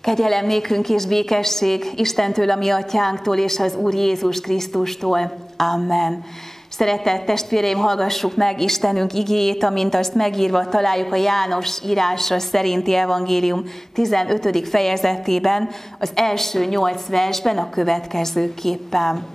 Kegyelem nékünk és békesség Istentől, a mi atyánktól és az Úr Jézus Krisztustól. Amen. Szeretett testvéreim, hallgassuk meg Istenünk igéjét, amint azt megírva találjuk a János írásra szerinti evangélium 15. fejezetében, az első nyolc versben a következőképpen.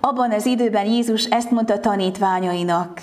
Abban az időben Jézus ezt mondta tanítványainak,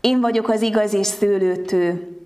én vagyok az igazi szőlőtő,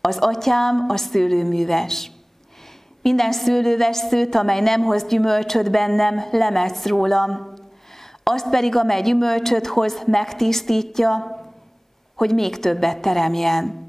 az atyám a szőlőműves. Minden szőlőveszőt, amely nem hoz gyümölcsöt bennem, lemetsz rólam. Azt pedig, amely gyümölcsöt hoz, megtisztítja, hogy még többet teremjen.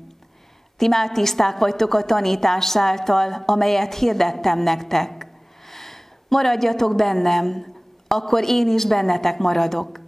Ti már tiszták vagytok a tanítás által, amelyet hirdettem nektek. Maradjatok bennem, akkor én is bennetek maradok.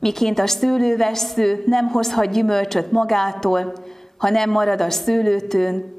Miként a szőlővesző nem hozhat gyümölcsöt magától, ha nem marad a szőlőtőn,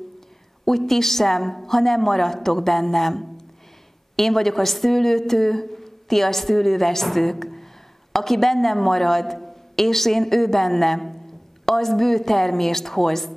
úgy ti sem, ha nem maradtok bennem. Én vagyok a szőlőtő, ti a szőlőveszők. Aki bennem marad, és én ő benne, az bő termést hoz,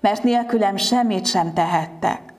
mert nélkülem semmit sem tehettek.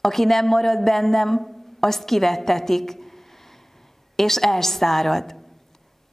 Aki nem marad bennem, azt kivettetik, és elszárad.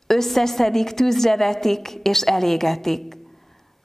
Összeszedik, tűzre vetik, és elégetik.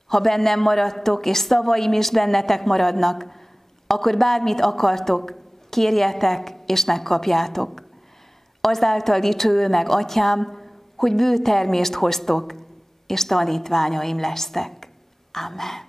Ha bennem maradtok, és szavaim is bennetek maradnak, akkor bármit akartok, kérjetek, és megkapjátok. Azáltal dicsőül meg, atyám, hogy bő termést hoztok, és tanítványaim lesztek. Amen.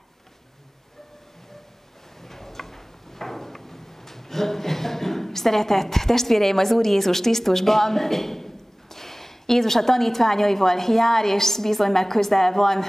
Szeretett testvéreim az Úr Jézus Krisztusban, Jézus a tanítványaival jár, és bizony már közel van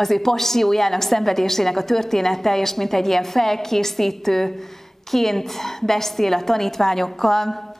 az ő passiójának, szenvedésének a története, és mint egy ilyen felkészítőként beszél a tanítványokkal,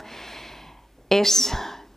és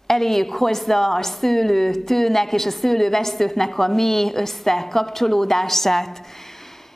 eléjük hozza a szőlő tőnek és a szőlővesztőknek a mély összekapcsolódását,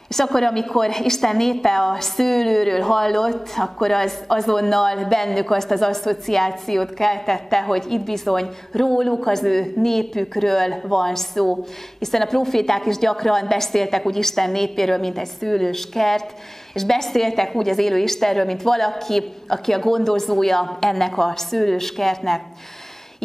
és akkor, amikor Isten népe a szőlőről hallott, akkor az azonnal bennük azt az asszociációt keltette, hogy itt bizony róluk, az ő népükről van szó. Hiszen a proféták is gyakran beszéltek úgy Isten népéről, mint egy szőlős kert, és beszéltek úgy az élő Istenről, mint valaki, aki a gondozója ennek a szőlős kertnek.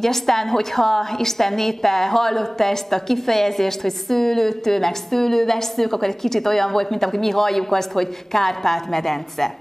Így aztán, hogyha Isten népe hallotta ezt a kifejezést, hogy szőlőtő, meg szőlőveszők, akkor egy kicsit olyan volt, mint amikor mi halljuk azt, hogy Kárpát-medence.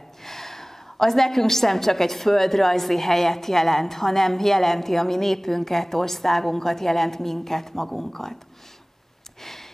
Az nekünk sem csak egy földrajzi helyet jelent, hanem jelenti a mi népünket, országunkat, jelent minket, magunkat.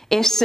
És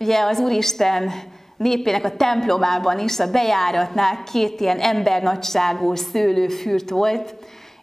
ugye az Úristen népének a templomában is, a bejáratnál két ilyen embernagyságú szőlőfürt volt,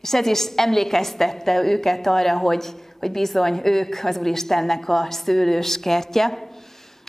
és ez is emlékeztette őket arra, hogy, hogy bizony ők az Úristennek a szőlős kertje.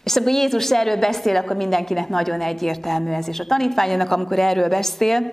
És amikor Jézus erről beszél, akkor mindenkinek nagyon egyértelmű ez. És a tanítványának, amikor erről beszél,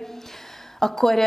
akkor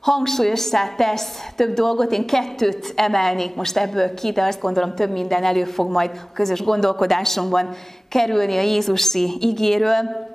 hangsúlyossá tesz több dolgot. Én kettőt emelnék most ebből ki, de azt gondolom több minden elő fog majd a közös gondolkodásunkban kerülni a Jézusi igéről.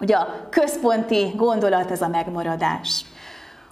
Ugye a központi gondolat ez a megmaradás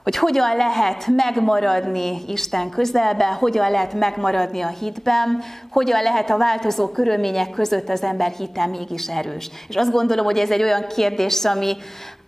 hogy hogyan lehet megmaradni Isten közelben, hogyan lehet megmaradni a hitben, hogyan lehet a változó körülmények között az ember hite mégis erős. És azt gondolom, hogy ez egy olyan kérdés, ami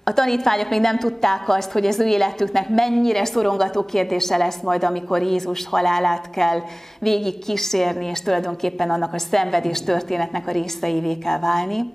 a tanítványok még nem tudták azt, hogy az ő életüknek mennyire szorongató kérdése lesz majd, amikor Jézus halálát kell végig kísérni, és tulajdonképpen annak a szenvedés történetnek a részeivé kell válni.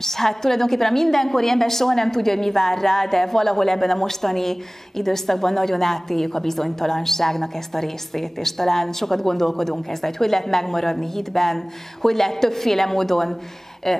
És hát tulajdonképpen a mindenkori ember soha nem tudja, hogy mi vár rá, de valahol ebben a mostani időszakban nagyon átéljük a bizonytalanságnak ezt a részét, és talán sokat gondolkodunk ezzel, hogy hogy lehet megmaradni hitben, hogy lehet többféle módon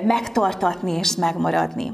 megtartatni és megmaradni.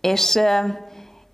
És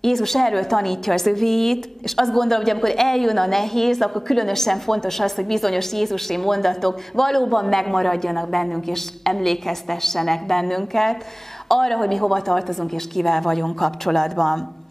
Jézus erről tanítja az övéit, és azt gondolom, hogy amikor eljön a nehéz, akkor különösen fontos az, hogy bizonyos Jézusi mondatok valóban megmaradjanak bennünk, és emlékeztessenek bennünket arra, hogy mi hova tartozunk, és kivel vagyunk kapcsolatban.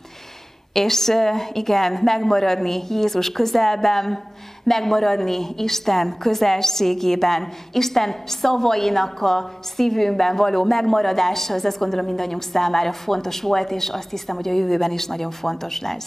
És igen, megmaradni Jézus közelben, megmaradni Isten közelségében, Isten szavainak a szívünkben való megmaradása, az azt gondolom mindannyiunk számára fontos volt, és azt hiszem, hogy a jövőben is nagyon fontos lesz.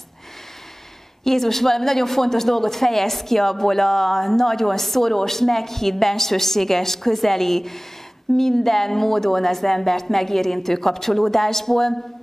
Jézus valami nagyon fontos dolgot fejez ki abból a nagyon szoros, meghitt, bensőséges, közeli, minden módon az embert megérintő kapcsolódásból,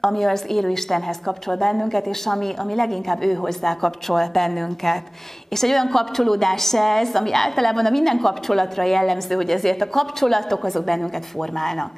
ami az élő Istenhez kapcsol bennünket, és ami, ami leginkább ő hozzá kapcsol bennünket. És egy olyan kapcsolódás ez, ami általában a minden kapcsolatra jellemző, hogy ezért a kapcsolatok azok bennünket formálnak.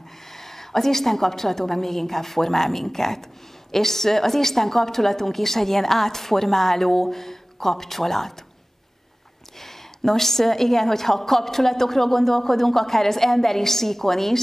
Az Isten kapcsolatok még inkább formál minket. És az Isten kapcsolatunk is egy ilyen átformáló kapcsolat. Nos, igen, hogyha kapcsolatokról gondolkodunk, akár az emberi síkon is,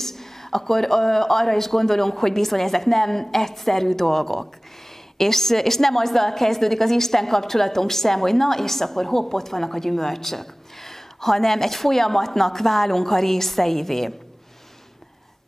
akkor arra is gondolunk, hogy bizony ezek nem egyszerű dolgok. És, és nem azzal kezdődik az Isten kapcsolatunk sem, hogy na, és akkor hopp, ott vannak a gyümölcsök, hanem egy folyamatnak válunk a részeivé.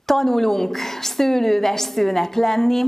Tanulunk szőlőveszőnek lenni,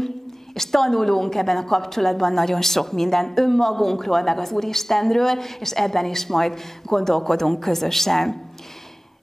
és tanulunk ebben a kapcsolatban nagyon sok minden önmagunkról, meg az Úristenről, és ebben is majd gondolkodunk közösen.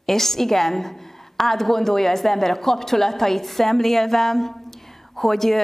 És igen, átgondolja az ember a kapcsolatait szemlélve, hogy,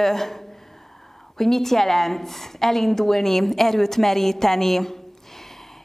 hogy mit jelent elindulni, erőt meríteni,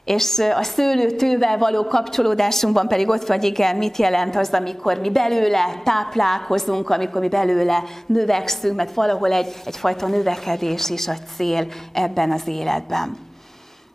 és a szőlőtővel való kapcsolódásunkban pedig ott vagy, igen, mit jelent az, amikor mi belőle táplálkozunk, amikor mi belőle növekszünk, mert valahol egy, egyfajta növekedés is a cél ebben az életben.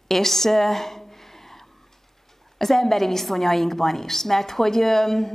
És az emberi viszonyainkban is, mert hogy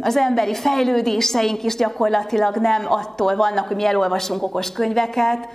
az emberi fejlődéseink is gyakorlatilag nem attól vannak, hogy mi elolvasunk okos könyveket,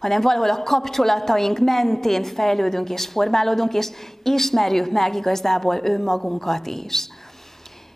hanem valahol a kapcsolataink mentén fejlődünk és formálódunk, és ismerjük meg igazából önmagunkat is.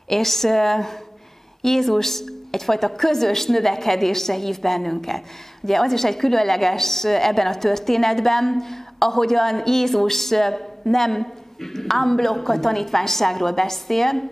És Jézus egyfajta közös növekedésre hív bennünket. Ugye az is egy különleges ebben a történetben, ahogyan Jézus nem unblock a tanítványságról beszél,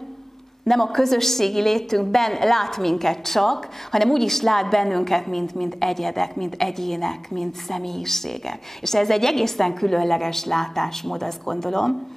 nem a közösségi létünkben lát minket csak, hanem úgy is lát bennünket, mint, mint egyedek, mint egyének, mint személyiségek. És ez egy egészen különleges látásmód, azt gondolom,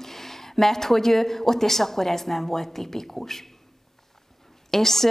mert hogy ott és akkor ez nem volt tipikus. És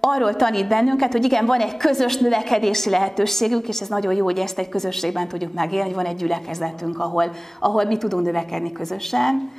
arról tanít bennünket, hogy igen, van egy közös növekedési lehetőségünk, és ez nagyon jó, hogy ezt egy közösségben tudjuk megélni, hogy van egy gyülekezetünk, ahol, ahol mi tudunk növekedni közösen,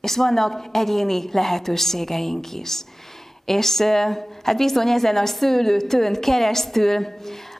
és vannak egyéni lehetőségeink is. És hát bizony ezen a szőlőtőn keresztül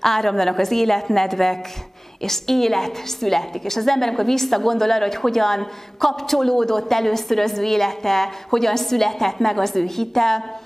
áramlanak az életnedvek, és élet születik. És az ember, amikor visszagondol arra, hogy hogyan kapcsolódott először az ő élete, hogyan született meg az ő hite,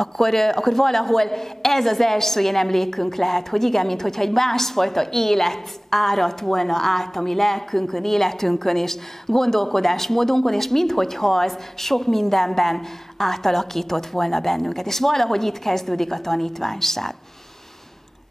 akkor, akkor valahol ez az első ilyen emlékünk lehet, hogy igen, mintha egy másfajta élet árat volna át a mi lelkünkön, életünkön és gondolkodásmódunkon, és minthogyha az sok mindenben átalakított volna bennünket. És valahogy itt kezdődik a tanítványság.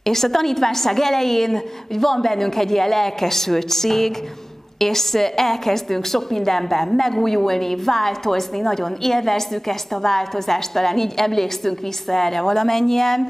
És a tanítványság elején hogy van bennünk egy ilyen lelkesültség, és elkezdünk sok mindenben megújulni, változni, nagyon élvezzük ezt a változást, talán így emlékszünk vissza erre valamennyien,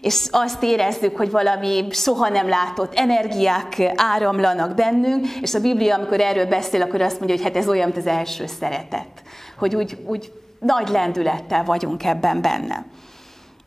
és azt érezzük, hogy valami soha nem látott energiák áramlanak bennünk, és a Biblia, amikor erről beszél, akkor azt mondja, hogy hát ez olyan, mint az első szeretet, hogy úgy, úgy nagy lendülettel vagyunk ebben benne.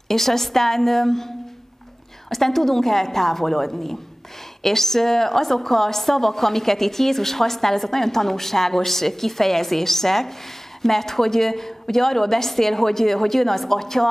És aztán, aztán tudunk eltávolodni és azok a szavak, amiket itt Jézus használ, azok nagyon tanulságos kifejezések, mert hogy ugye arról beszél, hogy, hogy jön az atya,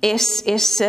és, és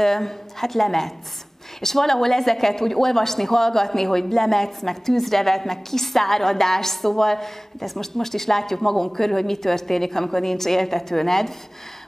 hát lemetsz. És valahol ezeket úgy olvasni, hallgatni, hogy lemetsz, meg tűzrevet, meg kiszáradás, szóval de ezt most, most is látjuk magunk körül, hogy mi történik, amikor nincs éltető nedv,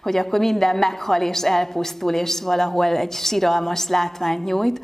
hogy akkor minden meghal és elpusztul, és valahol egy siralmas látványt nyújt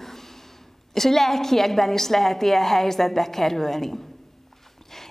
és hogy lelkiekben is lehet ilyen helyzetbe kerülni.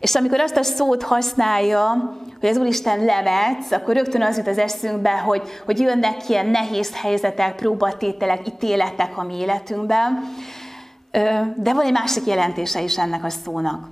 És amikor azt a szót használja, hogy az Úristen levetsz, akkor rögtön az jut az eszünkbe, hogy, hogy jönnek ilyen nehéz helyzetek, próbatételek, ítéletek a mi életünkben. De van egy másik jelentése is ennek a szónak.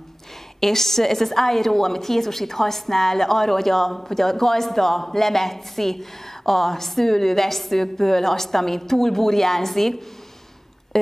És ez az ájró, amit Jézus itt használ arról, hogy a, hogy a gazda lemetszi a szőlővesszőkből azt, ami túlburjánzik,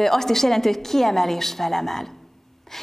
azt is jelenti, hogy kiemelés felemel.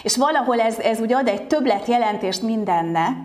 És valahol ez, ez ugye ad egy többlet jelentést mindennek,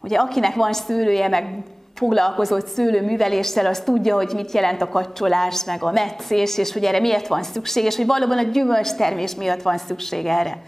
ugye akinek van szőlője, meg foglalkozott szőlőműveléssel, az tudja, hogy mit jelent a kacsolás, meg a meccés, és hogy erre miért van szükség, és hogy valóban a gyümölcstermés miatt van szükség erre.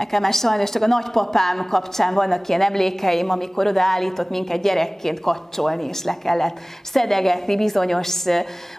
Nekem már sajnos csak a nagypapám kapcsán vannak ilyen emlékeim, amikor odaállított minket gyerekként kacsolni, és le kellett szedegetni bizonyos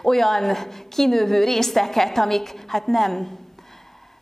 olyan kinövő részeket, amik hát nem,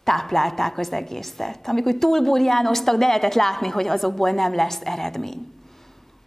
táplálták az egészet. Amikor túlburjánoztak, de lehetett látni, hogy azokból nem lesz eredmény.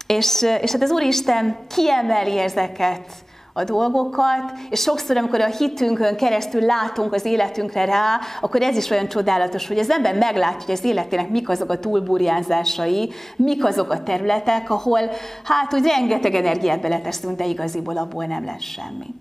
És, és hát az Úristen kiemeli ezeket a dolgokat, és sokszor, amikor a hitünkön keresztül látunk az életünkre rá, akkor ez is olyan csodálatos, hogy az ember meglátja, hogy az életének mik azok a túlburjánzásai, mik azok a területek, ahol hát úgy rengeteg energiát beleteszünk, de igaziból abból nem lesz semmi.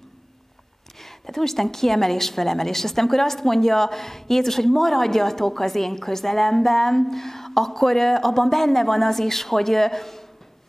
Tehát Úristen kiemelés, felemelés. Aztán amikor azt mondja Jézus, hogy maradjatok az én közelemben, akkor abban benne van az is, hogy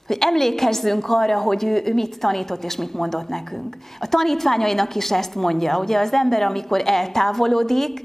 hogy emlékezzünk arra, hogy ő, ő mit tanított és mit mondott nekünk. A tanítványainak is ezt mondja. Ugye az ember, amikor eltávolodik,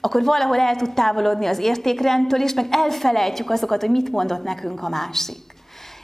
akkor valahol el tud távolodni az értékrendtől is, meg elfelejtjük azokat, hogy mit mondott nekünk a másik.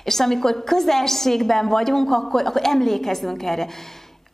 És amikor közelségben vagyunk, akkor, akkor emlékezzünk erre.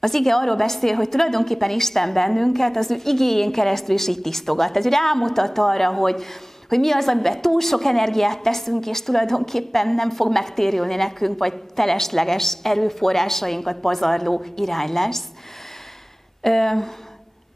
Az ige arról beszél, hogy tulajdonképpen Isten bennünket az ő igéjén keresztül is így tisztogat. Ez rámutat arra, hogy, hogy mi az, amiben túl sok energiát teszünk, és tulajdonképpen nem fog megtérülni nekünk, vagy felesleges erőforrásainkat pazarló irány lesz.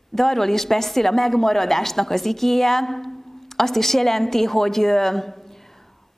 De arról is beszél a megmaradásnak az igéje, azt is jelenti, hogy,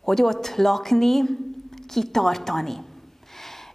hogy ott lakni, kitartani.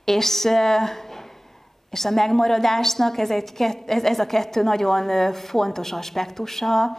És, és a megmaradásnak ez, egy, ez, ez a kettő nagyon fontos aspektusa,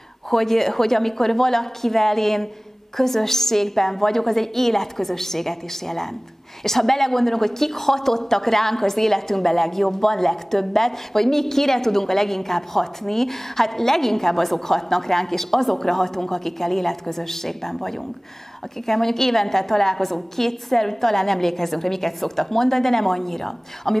hogy, hogy amikor valakivel én közösségben vagyok, az egy életközösséget is jelent. És ha belegondolunk, hogy kik hatottak ránk az életünkben legjobban, legtöbbet, vagy mi kire tudunk a leginkább hatni, hát leginkább azok hatnak ránk, és azokra hatunk, akikkel életközösségben vagyunk. Akikkel mondjuk évente találkozunk kétszer, hogy talán emlékezzünk, hogy miket szoktak mondani, de nem annyira. Ami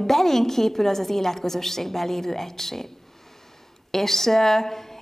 belénk képül, az az életközösségben lévő egység. És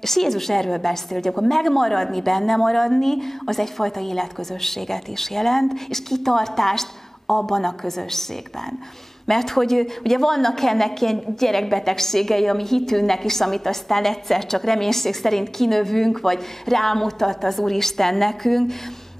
és Jézus erről beszél, hogy akkor megmaradni, benne maradni, az egyfajta életközösséget is jelent, és kitartást abban a közösségben. Mert hogy ugye vannak ennek ilyen gyerekbetegségei, ami hitünknek is, amit aztán egyszer csak reménység szerint kinövünk, vagy rámutat az Úristen nekünk.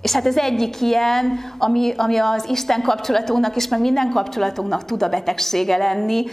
És hát ez egyik ilyen, ami, ami az Isten kapcsolatunknak is, meg minden kapcsolatunknak tud a betegsége lenni,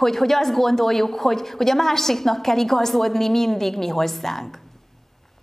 hogy, hogy azt gondoljuk, hogy, hogy a másiknak kell igazodni mindig mi hozzánk.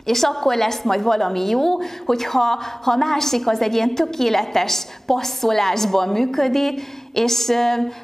És akkor lesz majd valami jó, hogyha ha a másik az egy ilyen tökéletes passzolásban működik, és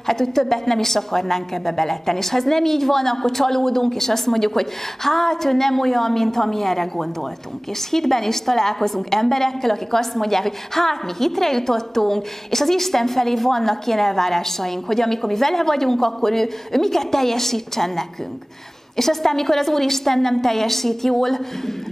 hát úgy többet nem is akarnánk ebbe beletenni. És ha ez nem így van, akkor csalódunk, és azt mondjuk, hogy hát ő nem olyan, mint amilyenre gondoltunk. És hitben is találkozunk emberekkel, akik azt mondják, hogy hát mi hitre jutottunk, és az Isten felé vannak ilyen elvárásaink, hogy amikor mi vele vagyunk, akkor ő, ő miket teljesítsen nekünk. És aztán, mikor az Úristen nem teljesít jól,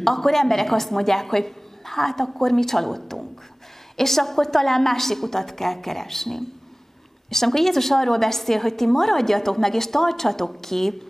akkor emberek azt mondják, hogy hát akkor mi csalódtunk. És akkor talán másik utat kell keresni. És amikor Jézus arról beszél, hogy ti maradjatok meg és tartsatok ki,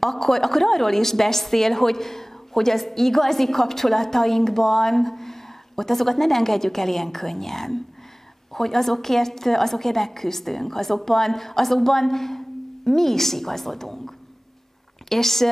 akkor, akkor arról is beszél, hogy, hogy az igazi kapcsolatainkban ott azokat nem engedjük el ilyen könnyen. Hogy azokért, azokért megküzdünk, azokban, azokban mi is igazodunk. És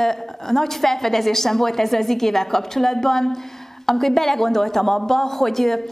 a nagy felfedezésem volt ezzel az igével kapcsolatban, amikor belegondoltam abba, hogy,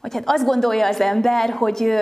hogy hát azt gondolja az ember, hogy,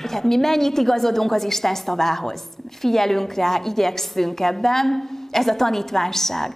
hogy hát mi mennyit igazodunk az Isten szavához. Figyelünk rá, igyekszünk ebben, ez a tanítványság.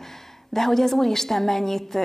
De hogy az Úristen mennyit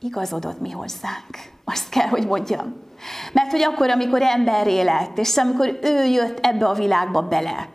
igazodott mi hozzánk. Azt kell, hogy mondjam. Mert hogy akkor, amikor ember lett, és amikor ő jött ebbe a világba bele,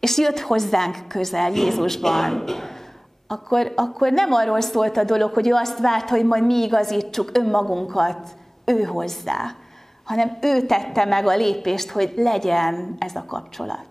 és jött hozzánk közel Jézusban, akkor, akkor nem arról szólt a dolog, hogy ő azt várt, hogy majd mi igazítsuk önmagunkat ő hozzá, hanem ő tette meg a lépést, hogy legyen ez a kapcsolat.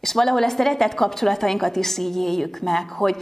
És valahol a retett kapcsolatainkat is így éljük meg, hogy,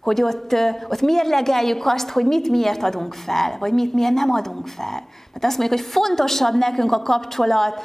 hogy ott, ott mérlegeljük azt, hogy mit miért adunk fel, vagy mit miért nem adunk fel. Mert azt mondjuk, hogy fontosabb nekünk a kapcsolat,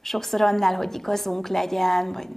sokszor annál, hogy igazunk legyen, vagy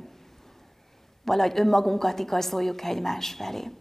valahogy önmagunkat igazoljuk egymás felé.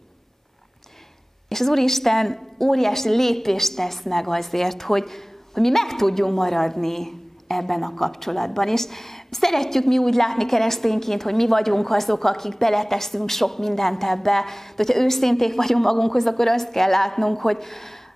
És az Úristen óriási lépést tesz meg azért, hogy, hogy mi meg tudjunk maradni ebben a kapcsolatban. És szeretjük mi úgy látni keresztényként, hogy mi vagyunk azok, akik beleteszünk sok mindent ebbe. De hogyha őszinték vagyunk magunkhoz, akkor azt kell látnunk, hogy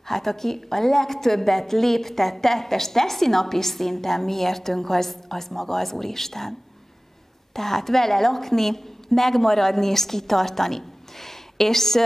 hát aki a legtöbbet lépte, tett és teszi napi szinten miértünk, az, az maga az Úristen. Tehát vele lakni, megmaradni és kitartani. És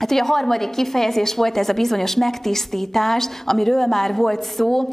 Hát ugye a harmadik kifejezés volt ez a bizonyos megtisztítás, amiről már volt szó,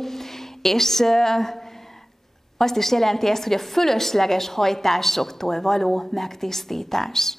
és azt is jelenti ezt, hogy a fölösleges hajtásoktól való megtisztítás.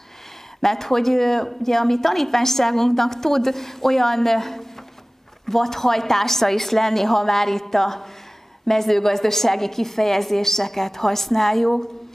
Mert hogy ugye a mi tanítványságunknak tud olyan vadhajtása is lenni, ha már itt a mezőgazdasági kifejezéseket használjuk,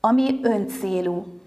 ami öncélú,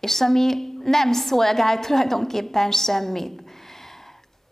és ami nem szolgál tulajdonképpen semmit.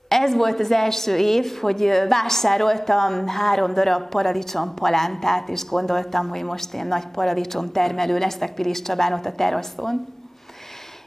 Ez volt az első év, hogy vásároltam három darab paradicsom palántát, és gondoltam, hogy most én nagy paradicsom termelő leszek Pilis Csabán ott a teraszon.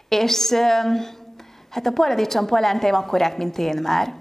És hát a paradicsom palántáim akkorák, mint én már.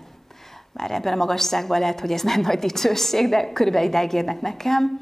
Már ebben a magasságban lehet, hogy ez nem nagy dicsőség, de körülbelül ideig érnek nekem.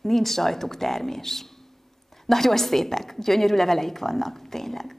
Nincs rajtuk termés. Nagyon szépek, gyönyörű leveleik vannak, tényleg.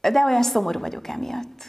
De olyan szomorú vagyok emiatt,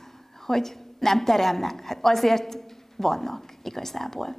hogy nem teremnek. Hát azért vannak igazából.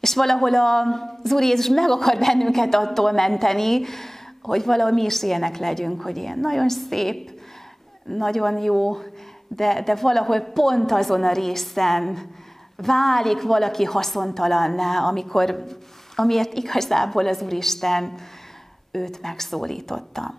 És valahol az Úr Jézus meg akar bennünket attól menteni, hogy valahol mi is ilyenek legyünk, hogy ilyen nagyon szép, nagyon jó, de, de valahol pont azon a részen válik valaki haszontalanná, amikor, amiért igazából az Úristen őt megszólította.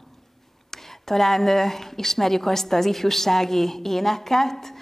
Talán ismerjük azt az ifjúsági éneket,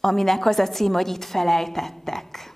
aminek az a cím, hogy itt felejtettek.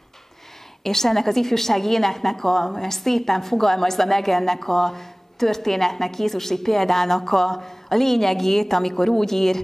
És ennek az ifjúsági éneknek a, szépen fogalmazza meg ennek a történetnek, Jézusi példának a, a lényegét, amikor úgy ír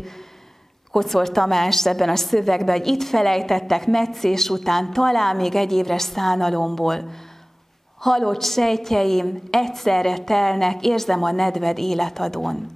Kocor Tamás ebben a szövegben, hogy itt felejtettek meccés után, talán még egy évre szánalomból. Halott sejtjeim egyszerre telnek, érzem a nedved életadon.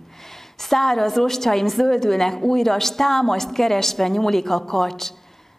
Száraz rostjaim zöldülnek újra, s támaszt keresve nyúlik a kacs,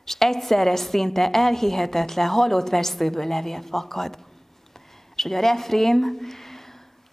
és egyszerre szinte elhihetetlen halott veszőből levél fakad. És hogy a refrén,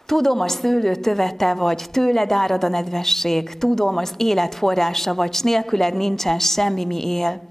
tudom a szőlő tövete vagy, tőled árad a nedvesség, tudom az élet forrása vagy, s nélküled nincsen semmi, mi él.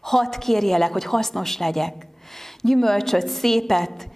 Hadd kérjelek, hogy hasznos legyek, gyümölcsöt, szépet,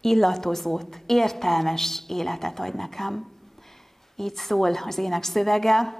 illatozót, értelmes életet adj nekem. Így szól az ének szövege,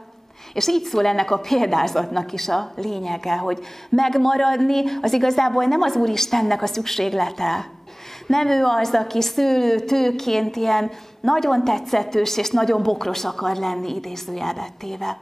és így szól ennek a példázatnak is a lényege, hogy megmaradni az igazából nem az Úristennek a szükséglete. Nem ő az, aki szőlő tőként ilyen nagyon tetszetős és nagyon bokros akar lenni idézőjelbe téve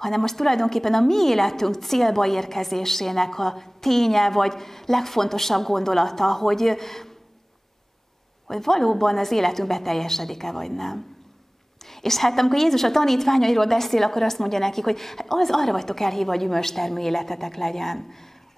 hanem most tulajdonképpen a mi életünk célba érkezésének a ténye, vagy legfontosabb gondolata, hogy, hogy valóban az életünk beteljesedik-e, vagy nem. És hát amikor Jézus a tanítványairól beszél, akkor azt mondja nekik, hogy hát az arra vagytok elhívva, hogy gyümölcstermő életetek legyen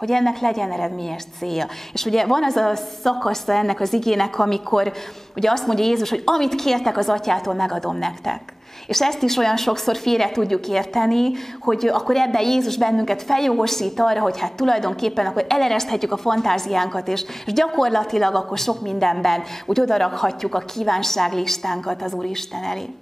hogy ennek legyen eredményes célja. És ugye van az a szakasza ennek az igének, amikor ugye azt mondja Jézus, hogy amit kértek az atyától, megadom nektek. És ezt is olyan sokszor félre tudjuk érteni, hogy akkor ebben Jézus bennünket feljogosít arra, hogy hát tulajdonképpen akkor elereszthetjük a fantáziánkat, és, és gyakorlatilag akkor sok mindenben úgy odarakhatjuk a kívánságlistánkat az Úristen elé.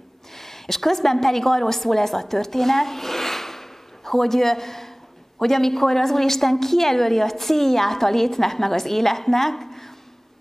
És közben pedig arról szól ez a történet, hogy, hogy amikor az Úristen kijelöli a célját a létnek meg az életnek,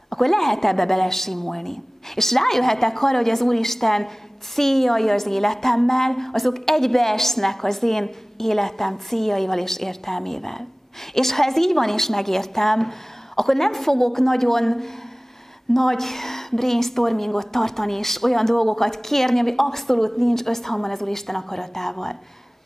akkor lehet ebbe belesimulni. És rájöhetek arra, hogy az Úristen céljai az életemmel, azok egybeesnek az én életem céljaival és értelmével. És ha ez így van és megértem, akkor nem fogok nagyon nagy brainstormingot tartani, és olyan dolgokat kérni, ami abszolút nincs összhangban az Úristen akaratával.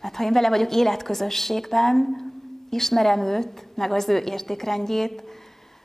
Mert ha én vele vagyok életközösségben, ismerem őt, meg az ő értékrendjét,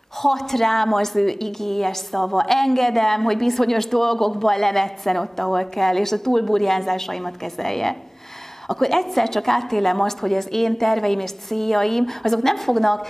hat rám az ő igélyes szava, engedem, hogy bizonyos dolgokban levetszen ott, ahol kell, és a túlburjánzásaimat kezelje, akkor egyszer csak átélem azt, hogy az én terveim és céljaim, azok nem fognak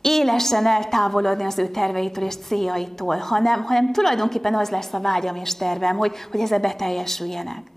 élesen eltávolodni az ő terveitől és céljaitól, hanem, hanem tulajdonképpen az lesz a vágyam és tervem, hogy, hogy ezzel beteljesüljenek.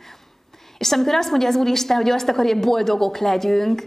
És amikor azt mondja az Úristen, hogy azt akarja, hogy boldogok legyünk,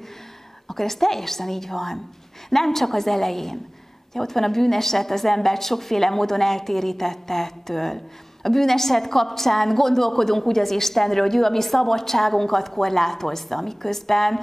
akkor ez teljesen így van. Nem csak az elején. Ugye ott van a bűneset, az embert sokféle módon eltérítette ettől. A bűneset kapcsán gondolkodunk úgy az Istenről, hogy ő a mi szabadságunkat korlátozza, miközben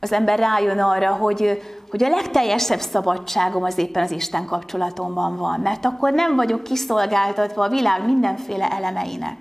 az ember rájön arra, hogy, hogy a legteljesebb szabadságom az éppen az Isten kapcsolatomban van, mert akkor nem vagyok kiszolgáltatva a világ mindenféle elemeinek.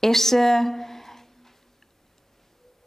És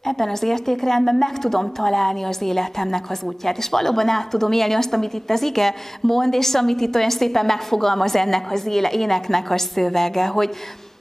ebben az értékrendben meg tudom találni az életemnek az útját, és valóban át tudom élni azt, amit itt az ige mond, és amit itt olyan szépen megfogalmaz ennek az éle, éneknek a szövege, hogy,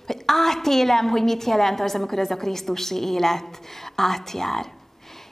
hogy átélem, hogy mit jelent az, amikor ez a Krisztusi élet átjár.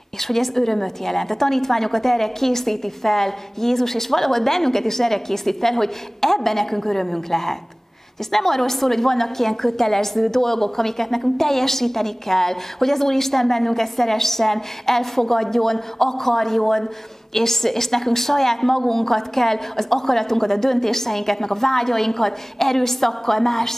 És hogy ez örömöt jelent. A tanítványokat erre készíti fel Jézus, és valahol bennünket is erre készít fel, hogy ebben nekünk örömünk lehet. Ez nem arról szól, hogy vannak ilyen kötelező dolgok, amiket nekünk teljesíteni kell, hogy az Úristen bennünket szeressen, elfogadjon, akarjon, és, és nekünk saját magunkat kell, az akaratunkat, a döntéseinket, meg a vágyainkat erőszakkal más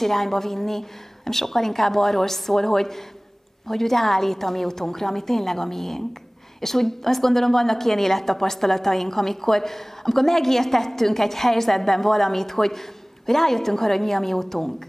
irányba vinni, nem sokkal inkább arról szól, hogy, hogy úgy állít a mi utunkra, ami tényleg a miénk. És úgy azt gondolom, vannak ilyen élettapasztalataink, amikor, amikor megértettünk egy helyzetben valamit, hogy, hogy rájöttünk arra, hogy mi a mi utunk.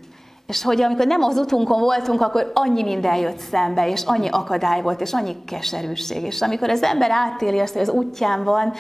És hogy amikor nem az utunkon voltunk, akkor annyi minden jött szembe, és annyi akadály volt, és annyi keserűség. És amikor az ember átéli azt, hogy az útján van,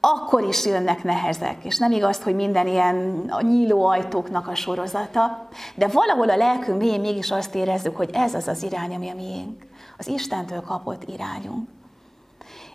akkor is jönnek nehezek. És nem igaz, hogy minden ilyen a nyíló ajtóknak a sorozata, de valahol a lelkünk mélyén mégis azt érezzük, hogy ez az az irány, ami a miénk. Az Istentől kapott irányunk.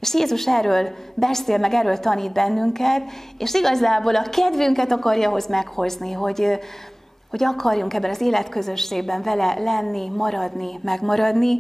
És Jézus erről beszél, meg erről tanít bennünket, és igazából a kedvünket akarja hoz meghozni, hogy, hogy akarjunk ebben az életközösségben vele lenni, maradni, megmaradni,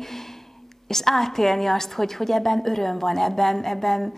és átélni azt, hogy, hogy ebben öröm van, ebben, ebben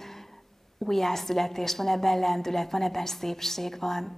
újjászületés van, ebben lendület van, ebben szépség van.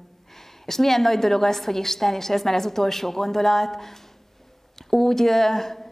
És milyen nagy dolog az, hogy Isten, és ez már az utolsó gondolat, úgy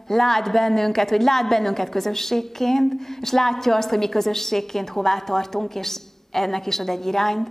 lát bennünket, hogy lát bennünket közösségként, és látja azt, hogy mi közösségként hová tartunk, és ennek is ad egy irányt,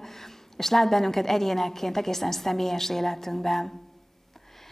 és lát bennünket egyénekként egészen személyes életünkben.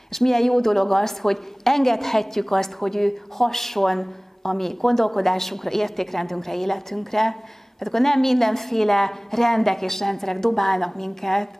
És milyen jó dolog az, hogy engedhetjük azt, hogy ő hasson a mi gondolkodásunkra, értékrendünkre, életünkre, mert akkor nem mindenféle rendek és rendszerek dobálnak minket,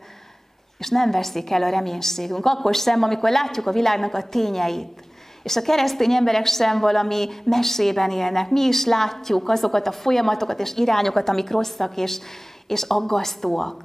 és nem veszik el a reménységünk. Akkor sem, amikor látjuk a világnak a tényeit, és a keresztény emberek sem valami mesében élnek. Mi is látjuk azokat a folyamatokat és irányokat, amik rosszak és, és aggasztóak.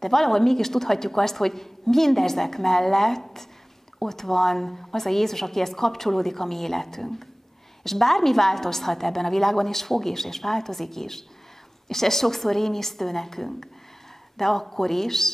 De valahol mégis tudhatjuk azt, hogy mindezek mellett ott van az a Jézus, akihez kapcsolódik a mi életünk. És bármi változhat ebben a világban, és fog is, és változik is. És ez sokszor rémisztő nekünk. De akkor is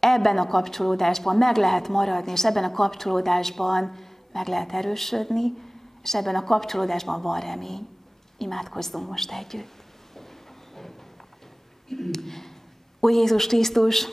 ebben a kapcsolódásban meg lehet maradni, és ebben a kapcsolódásban meg lehet erősödni, és ebben a kapcsolódásban van remény. Imádkozzunk most együtt. Ó Jézus Krisztus,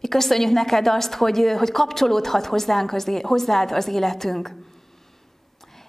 mi köszönjük neked azt, hogy, hogy kapcsolódhat hozzánk az, hozzád az életünk.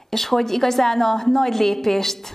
És hogy igazán a nagy lépést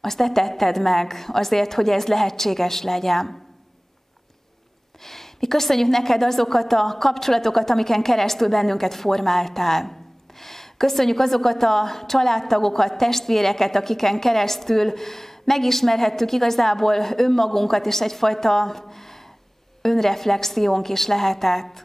azt te tetted meg azért, hogy ez lehetséges legyen. Mi köszönjük neked azokat a kapcsolatokat, amiken keresztül bennünket formáltál. Köszönjük azokat a családtagokat, testvéreket, akiken keresztül megismerhettük igazából önmagunkat, és egyfajta önreflexiónk is lehetett.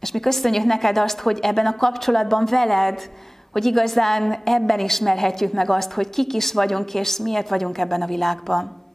És mi köszönjük neked azt, hogy ebben a kapcsolatban veled, hogy igazán ebben ismerhetjük meg azt, hogy kik is vagyunk, és miért vagyunk ebben a világban.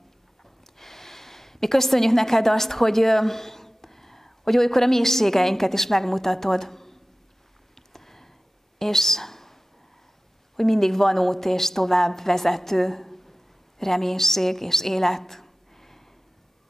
Mi köszönjük neked azt, hogy, hogy olykor a mélységeinket is megmutatod, és hogy mindig van út és tovább vezető reménység és élet.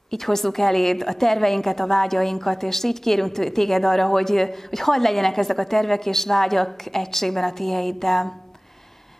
Így hozzuk eléd a terveinket, a vágyainkat, és így kérünk téged arra, hogy, hogy hadd legyenek ezek a tervek és vágyak egységben a tiéiddel.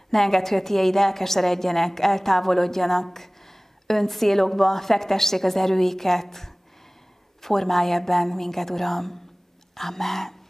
Ne engedd, hogy a tiéid elkeseredjenek, eltávolodjanak, öncélokba fektessék az erőiket, formálj ebben minket, Uram. Amen.